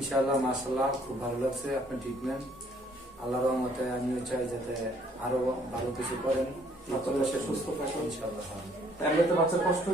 ইনশাআল্লাহ মাশাআল্লাহ খুব ভালো লাগছে আপনার ট্রিটমেন্ট আল্লাহর রহমতে আমিও চাই যাতে আরও ভালো কিছু করেন সে সুস্থ থাকুন। ইনশাআল্লাহ হ্যাঁ। এমনিতে বাচ্চার কষ্ট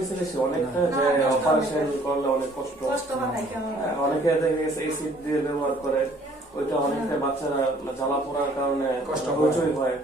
অনেকটা যে অপারেশন করলে অনেক কষ্ট হ্যাঁ, অনেকে দেখা গেছে এসিড দিয়ে ব্যবহার করে ওইটা অনেকটা বাচ্চারা জ্বালা পোড়ার কারণে কষ্ট কষ্ট হয়।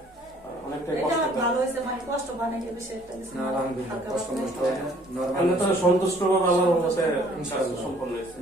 যে সন্তুষ্ট। সম্পন্ন হয়েছে।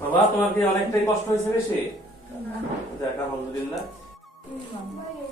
বাবা তোমার কি অনেকটাই কষ্ট হয়েছে বেশি? দেখ আলহামদুলিল্লাহ।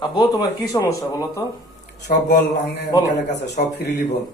আব্বু তোমার কি সমস্যা বলো তো? সব বল। আঙ্কেলের কাছে সব ফ্রিলি বল।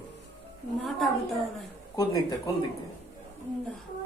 মাথা ব্যথা কোন দিক দিয়ে কোন দিক দিয়ে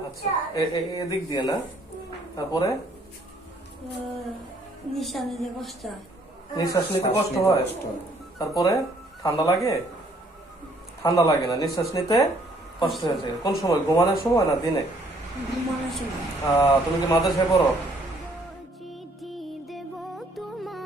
আচ্ছা এ- এ- এদিক দিয়ে না? তারপরে? নিশা নিতে কষ্ট নিঃশ্বাস নিতে কষ্ট হয়। তারপরে ঠান্ডা লাগে? ঠান্ডা লাগে না নিঃশ্বাস নিতে কষ্ট হয়েছে কোন সময়? ঘুমানোর সময় না দিনে? তুমি কি মাদ্রাসায় পড়ো? চিঠি দেব তোমায়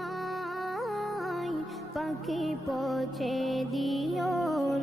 পাখি পৌঁছে দিও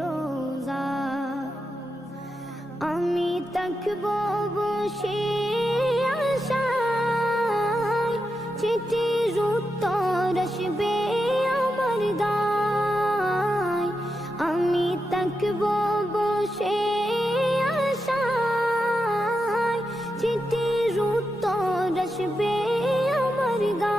রোজা। আমি থাকব বসে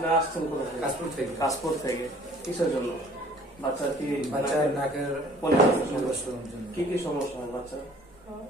আপনি আপনি আসছেন কোথা থেকে? কাশপুর থেকে। কাশপুর থেকে। কিসের জন্য? বাচ্চার কি বাচ্চার নাকের কি কি সমস্যা হয় বাচ্চার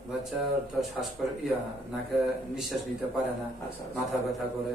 বাচ্চার তো শ্বাস করে ইয়া নাকে নিঃশ্বাস নিতে পারে না। আচ্ছা, আচ্ছা। মাথা ব্যথা করে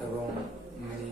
এবং মানে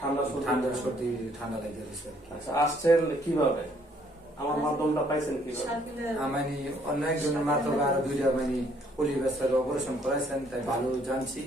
ঠান্ডা সর্দি। ঠান্ডা সর্দি ঠান্ডা লেগে গেছে। আচ্ছা আসছেন কীভাবে? আমার মাধ্যমটা পাইছেন কীভাবে? শাকিলের- আমি অন্য একজনের মাধ্যমে আরও দুইটা মানে পরিবেশের অপারেশন করাইছেন তাই ভালো জানছি।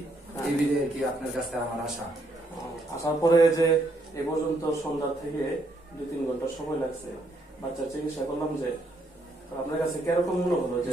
এই বিধে কি আপনার কাছে আমার আশা? আসার পরে যে এ পর্যন্ত সন্ধ্যা থেকে দুই তিন ঘণ্টা সময় লাগছে বাচ্চার চিকিৎসা করলাম যে আপনার কাছে কীরকম মনে হলো যে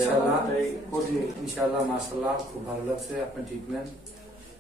ইনশাআল্লাহ। মাশাআল্লাহ খুব ভালো লাগছে আপনার ট্রিটমেন্ট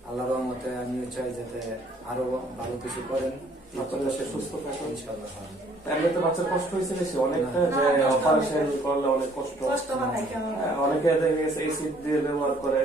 আল্লাহর রহমতে আমিও চাই যাতে আরও ভালো কিছু করেন। সুস্থ থাকুন। ইনশাআল্লাহ। এমনিতে বাচ্চার কষ্ট হয়েছে বেশি অনেকটা যে অপারেশন করলে অনেক কষ্ট। কষ্ট বানাই কেমন? হ্যাঁ, অনেকে দেখা গেছে এসিড দিয়ে ব্যবহার করে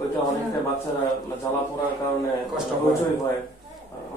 ওইটা অনেকটা বাচ্চারা জ্বালা পোড়ার কারণে কষ্ট কষ্ট হয়।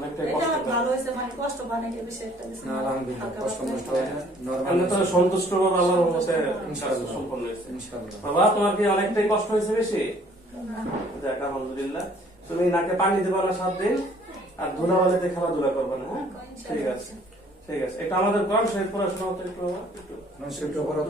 হইচই অনেকটাই কষ্ট ভালো হয়েছে মানে কষ্ট বানাই বেশি একটা কিছু না না। আলহামদুলিল্লাহ হালকা কষ্ট পাতলা মষ্ট একটু। নর্মাল তো সন্তুষ্ট ভাবে আল্লাহর রহমতে ইনশাআল্লাহ। সম্পন্ন হয়েছে। ইনশাআল্লাহ। বাবা তোমার কি অনেকটাই কষ্ট হয়েছে বেশি? দেখ আলহামদুলিল্লাহ। তুমি নাকে পানি দেবা না সাত দিন আর ধুলা ধুলাবালিতে খেলাধুলা করবে না হ্যাঁ? ঠিক আছে ঠিক আছে। এটা আমাদের কোরআন শরীফ পড়াশোনা হতে একটু নমস্কার করা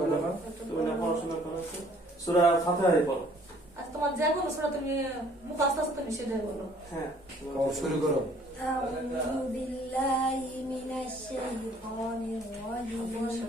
তুমি না পড়াশোনা করেছ? সুরা ফাতিহাই পড়ো। আর তোমার যে কোনো সুরা তুমি মুখ আস্তে আস্তে তুমি সেটাই বলো হ্যাঁ ও, শুরু করো أعوذ بالله من الشيطان الرجيم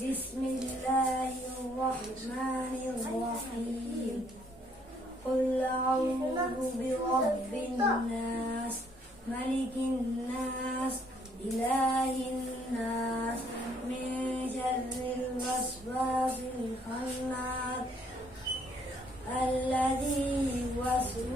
بسم الله الرحمن الرحيم قل أعوذ برب الناس ملك الناس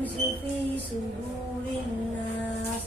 يوسوس في صدور الناس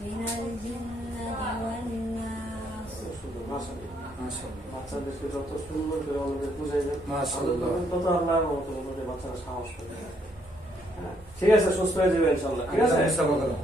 من الجنة والناس মাশাআল্লাহ মাশাআল্লাহ বাচ্চাদেরকে যত সুন্দর করে আমাদের বুঝাই যায় মাশাআল্লাহ। তত আল্লাহর মতো মতো বাচ্চারা সাহস পাবে হ্যাঁ, ঠিক আছে সুস্থ হয়ে যাবে ইনশাআল্লাহ ঠিক আছে মুসাফা করো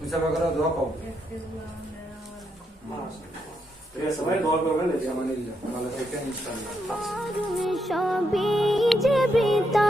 মুসাফা করো দোয়া পাও يغفر الله لنا ولكم মাশাআল্লাহ। ঠিক আছে ভাই দোয়া করবেন এই যে আমার জামানিল্লাহ ভালো থাকেন ইনশাআল্লাহ দারুণ সবই যে বেতার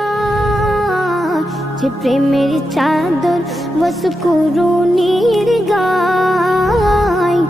যে প্রেমের চাদর বস করুণীর গায়।